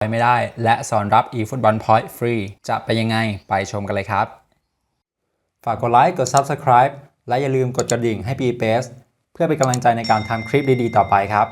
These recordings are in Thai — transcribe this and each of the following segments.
ไปไม่ได้ และสอนรับ eFootball Point ฟรี จะเป็นยังไงไปชมกันเลยครับ ฝากกดไลค์กด Subscribe และอย่าลืมกดกระดิ่งให้ p p a c e เพื่อเป็นกำลังใจในการทำคลิปดีๆ ต่อไปครับ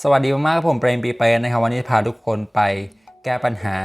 สวัสดีมากๆครับผมเปรมปีเปนนะครับ วันนี้พาทุกคนไปแก้ปัญหา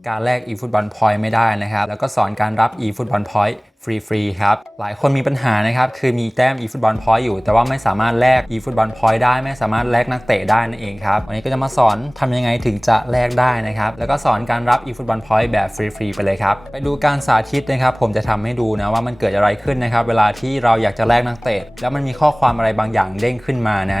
การแลก eFootball Point ไม่ได้นะครับ แล้วก็สอนการรับ eFootball Point ฟรีๆครับ หลายคนมีปัญหานะครับ คือมีแต้ม eFootball Point อยู่ แต่ว่าไม่สามารถแลก eFootball Point ได้ ไม่สามารถแลกนักเตะได้นั่นเองครับ วันนี้ก็จะมาสอนทำยังไงถึงจะแลกได้นะครับ แล้วก็สอนการรับ eFootball Point แบบฟรีๆไปเลยครับ ไปดูการสาธิตนะครับ ผมจะทำให้ดูนะว่ามันเกิดอะไรขึ้นนะครับ เวลาที่เราอยากจะแลกนักเตะ แล้วมันมีข้อความอะไรบางอย่างเด้งขึ้นมานะ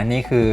นี่คือ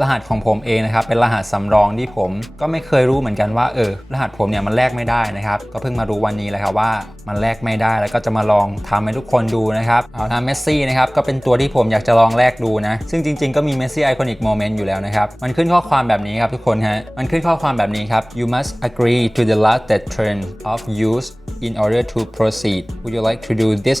รหัสของผมเองนะครับเป็นรหัสสำรองที่ผมก็ไม่เคยรู้เหมือนกันว่าเออรหัสผมเนี่ยมันแลกไม่ได้นะครับก็เพิ่งมารู้วันนี้แหละครับว่ามันแลกไม่ได้แล้วก็จะมาลองทำให้ทุกคนดูนะครับเอาทำเมสซี่นะครับก็เป็นตัวที่ผมอยากจะลองแลกดูนะซึ่งจริง ๆก็มีเมสซี่ไอคอนิกโมเมนต์อยู่แล้วนะครับมันขึ้นข้อความแบบนี้ครับทุกคนฮะมันขึ้นข้อความแบบนี้ครับ you must agree to the last term of use in order to proceed would you like to do this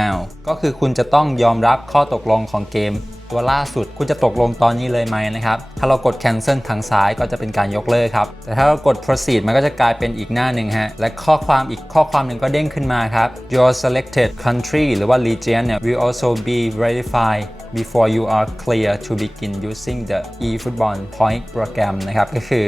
now ก็คือคุณจะต้องยอมรับข้อตกลงของเกม ตัวล่าสุดคุณจะตกลงตอนนี้เลยไหมนะครับ ถ้าเรากด cancel ทางซ้ายก็จะเป็นการยกเลิกครับ แต่ถ้าเรากด proceed มันก็จะกลายเป็นอีกหน้าหนึ่งฮะ และข้อความอีกข้อความหนึ่งก็เด้งขึ้นมาครับ your selected country หรือว่า region เนี่ย will also be verified before you are clear to begin using the eFootball Point program นะครับ ก็คือ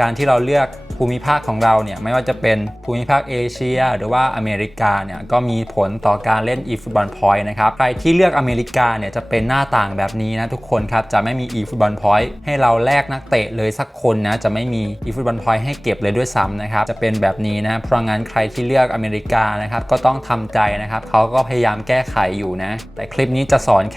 การที่เราเลือกภูมิภาคของเราเนี่ยไม่ว่าจะเป็นภูมิภาคเอเชีย หรือว่าอเมริกาเนี่ยก็มีผลต่อการเล่น eFootball Point นะครับใครที่เลือกอเมริกาเนี่ยจะเป็นหน้าต่างแบบนี้นะทุกคนครับจะไม่มี eFootball Point ให้เราแลกนักเตะเลยสักคนนะจะไม่มี eFootball Point ให้เก็บเลยด้วยซ้ำนะครับจะเป็นแบบนี้นะเพราะงั้นใครที่เลือกอเมริกานะครับก็ต้องทำใจนะครับเขาก็พยายามแก้ไขอยู่นะแต่คลิปนี้จะสอนแ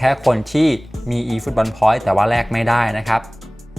ค่คนที่มี eFootball Point แต่ว่าแลกไม่ได้นะครับ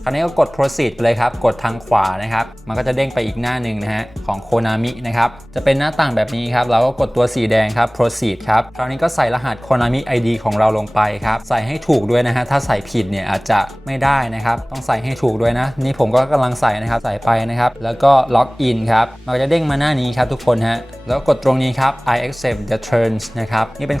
คราวนี้ก็กด proceed ไปเลยครับ กดทางขวานะครับ มันก็จะเด้งไปอีกหน้าหนึ่งนะฮะของ Konami นะครับ จะเป็นหน้าต่างแบบนี้ครับ เราก็กดตัวสีแดงครับ proceed ครับ คราวนี้ก็ใส่รหัส Konami ID ของเราลงไปครับ ใส่ให้ถูกด้วยนะฮะ ถ้าใส่ผิดเนี่ยอาจจะไม่ได้นะครับ ต้องใส่ให้ถูกด้วยนะ นี่ผมก็กำลังใส่นะครับ ใส่ไปนะครับ แล้วก็ log in ครับ มันก็จะเด้งมาหน้านี้ครับทุกคนฮะแล้วกดตรงนี้ครับ I accept the terms นะครับ นี่เป็น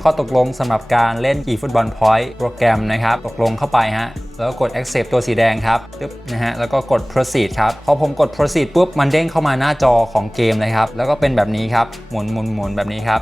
ข้อตกลงสำหรับการเล่น eFootball Point โปรแกรมนะครับ ตกลงเข้าไปฮะแล้วก็กด accept ตัวสีแดงครับตึ๊บนะฮะแล้วก็กด proceed ครับพอผมกด proceed ปุ๊บมันเด้งเข้ามาหน้าจอของเกมเลยครับ แล้วก็เป็นแบบนี้ครับหมุนหมุนหมุนแบบนี้ครับ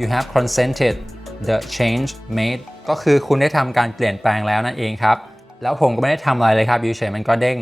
you have consented the change made ก็คือคุณได้ทำการเปลี่ยนแปลงแล้วนั่นเองครับ แล้วผมก็ไม่ได้ทำอะไรเลยครับอยู่เฉยมันก็เด้ง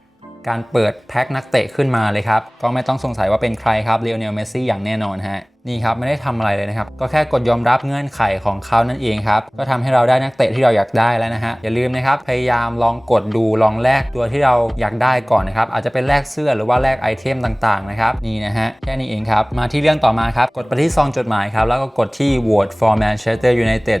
การเปิดแพ็คนักเตะขึ้นมาเลยครับ ก็ไม่ต้องสงสัยว่าเป็นใครครับเลโอเนลเมสซี่อย่างแน่นอนฮะนี่ครับไม่ได้ทำอะไรเลยนะครับ ก็แค่กดยอมรับเงื่อนไขของเขานั่นเองครับ ก็ทำให้เราได้นักเตะที่เราอยากได้แล้วนะฮะ อย่าลืมนะครับ พยายามลองกดดูลองแลกตัวที่เราอยากได้ก่อนนะครับ อาจจะเป็นแลกเสื้อหรือว่าแลกไอเทมต่างๆนะครับ นี่นะฮะ แค่นี้เองครับ มาที่เรื่องต่อมาครับ กดไปที่ซองจดหมายครับ แล้วก็กดที่ vote for Manchester United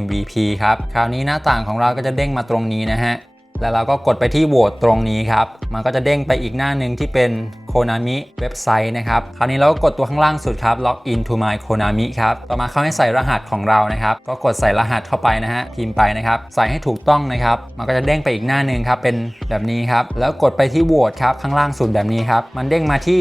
MVP ครับ คราวนี้หน้าต่างของเราก็จะเด้งมาตรงนี้นะฮะ แล้วเราก็กดไปที่โหวตตรงนี้ครับ มันก็จะเด้งไปอีกหน้าหนึ่งที่เป็น Konami เว็บไซต์นะครับ คราวนี้เราก็กดตัวข้างล่างสุดครับ log in to my Konami ครับ ต่อมาเขาให้ใส่รหัสของเรานะครับ ก็กดใส่รหัสเข้าไปนะฮะ พิมพ์ไปนะครับ ใส่ให้ถูกต้องนะครับ มันก็จะเด้งไปอีกหน้าหนึ่งครับ เป็นแบบนี้ครับ แล้วกดไปที่โหวตครับ ข้างล่างสุดแบบนี้ครับ มันเด้งมาที่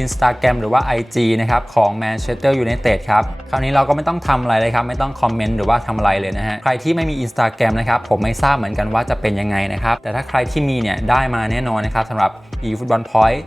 Instagram หรือว่า IG นะครับของ Manchester United ครับ คราวนี้เราก็ไม่ต้องทำอะไรเลยครับ ไม่ต้องคอมเมนต์หรือว่าทำอะไรเลยนะฮะ ใครที่ไม่มี Instagram นะครับ ผมไม่ทราบเหมือนกันว่าจะเป็นยังไงนะครับ แต่ถ้าใครที่มีเนี่ยได้มาแน่นอนนะครับสำหรับ eFootball Point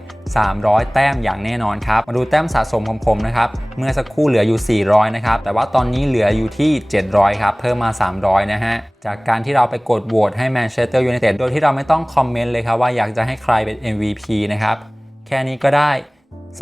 300 แต้มอย่างแน่นอนครับ มาดูแต้มสะสมของผมนะครับ เมื่อสักครู่เหลืออยู่ 400 นะครับ แต่ว่าตอนนี้เหลืออยู่ที่ 700 ครับ เพิ่มมา 300 นะฮะ จากการที่เราไปกดโหวตให้ Manchester United โดยที่เราไม่ต้องคอมเมนต์เลยครับว่าอยากจะให้ใครเป็น MVP นะครับ แค่นี้ก็ได้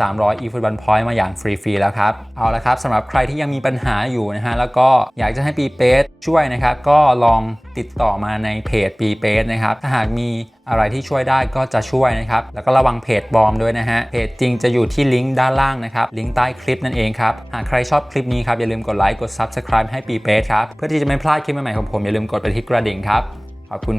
300 eFootball Point มาอย่างฟรีๆแล้วครับ เอาละครับสำหรับใครที่ยังมีปัญหาอยู่นะฮะ แล้วก็อยากจะให้ปีเปสช่วยนะครับ ก็ลองติดต่อมาในเพจปีเปสนะครับ ถ้าหากมี อะไรที่ช่วยได้ก็จะช่วยนะครับ แล้วก็ระวังเพจปลอมด้วยนะฮะ เพจจริงจะอยู่ที่ลิงก์ด้านล่างนะครับ ลิงก์ใต้คลิปนั่นเองครับ หากใครชอบคลิปนี้ครับ อย่าลืมกดไลค์ กด Subscribe ให้ปีเปสครับ เพื่อที่จะไม่พลาดคลิปใหม่ๆของผม อย่าลืมกดไปที่กระดิ่งครับ ขอบคุณ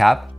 ครับ